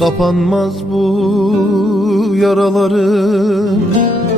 Kapanmaz bu yaraların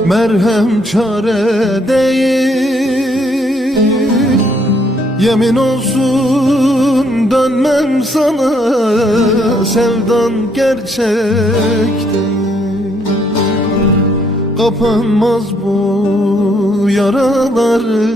Merhem çare değil. Yemin olsun dönmem sana Sevdan gerçek değil. Kapanmaz bu yaraları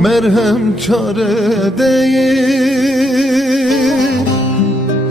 Merhem çare değil.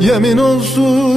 Yemin olsun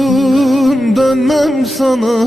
dönmem sana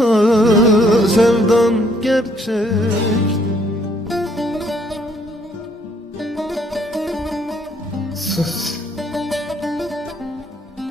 Sevdan gerçek Sus.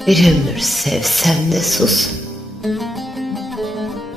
Bir ömür sevsem de sus.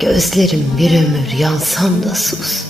Gözlerim bir ömür yansam da sus.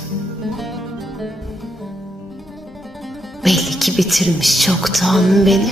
Belli ki bitirmiş çoktan beni.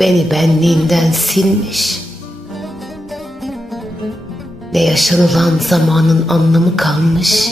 Beni benliğinden silmiş. Ne yaşanılan zamanın anlamı kalmış.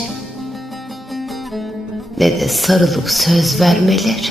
Ne de sarılıp söz vermeleri.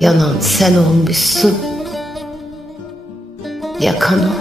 Yanan sen olmuşsun. Yakan o.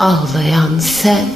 Ağlayan sen.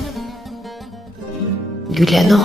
Gülen o.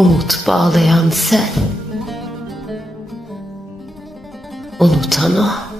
Umut bağlayan sen. Unutan o.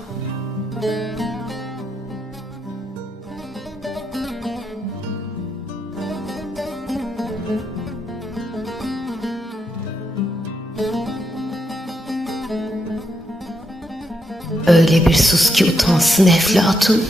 Öyle bir sus ki utansın Eflatun.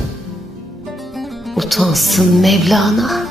Utansın Mevlana.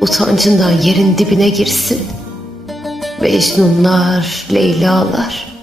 Utancından yerin dibine girsin. Mecnunlar, Leylalar.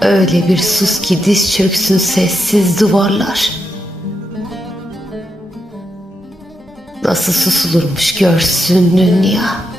Öyle bir sus ki diz çöksün sessiz duvarlar. Nasıl susulurmuş görsün dünya.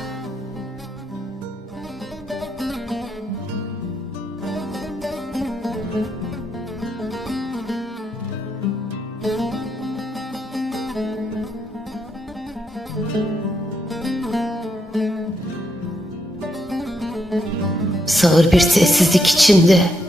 Sağır bir sessizlik içinde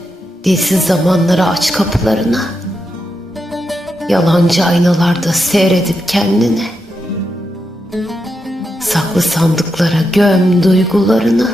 dilsiz zamanlara aç kapılarını. Yalancı aynalarda seyredip kendini. Saklı sandıklara göm duygularını.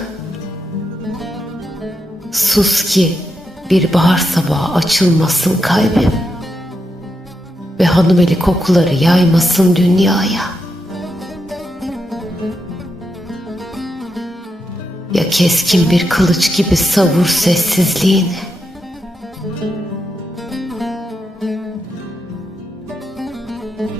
Sus ki bir bahar sabahı açılmasın kalbim. Ve hanımeli kokuları yaymasın dünyaya. Ya keskin bir kılıç gibi savur sessizliğini.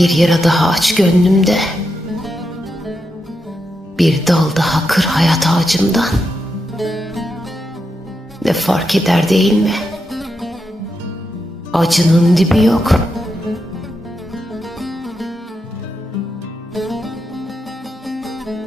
Bir yara daha aç gönlümde. Bir dal daha kır hayat ağacımdan. Ne fark eder değil mi? Acının dibi yok.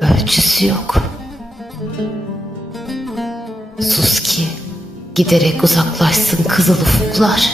Ölçüsü yok. Sus ki giderek uzaklaşsın kızıl ufuklar.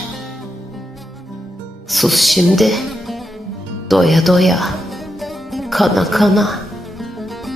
Sus şimdi. Doya doya. Kana kana.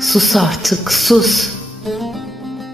Sus artık sus.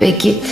Ve git.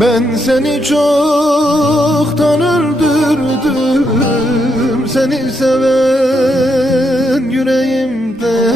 Ben seni çoktan öldürdüm Seni seven yüreğimde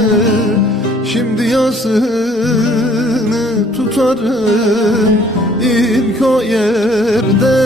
Şimdi yasını tutarım ilk o yerde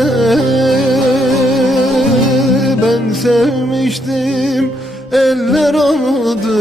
Ben sevmiştim eller aldı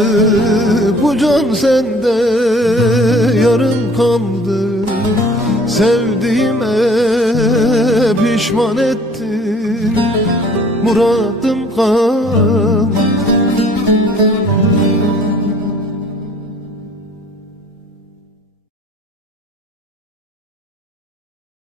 Bu can sende yarım kaldı. Sevdiğime pişman ettin Muradım kaçtı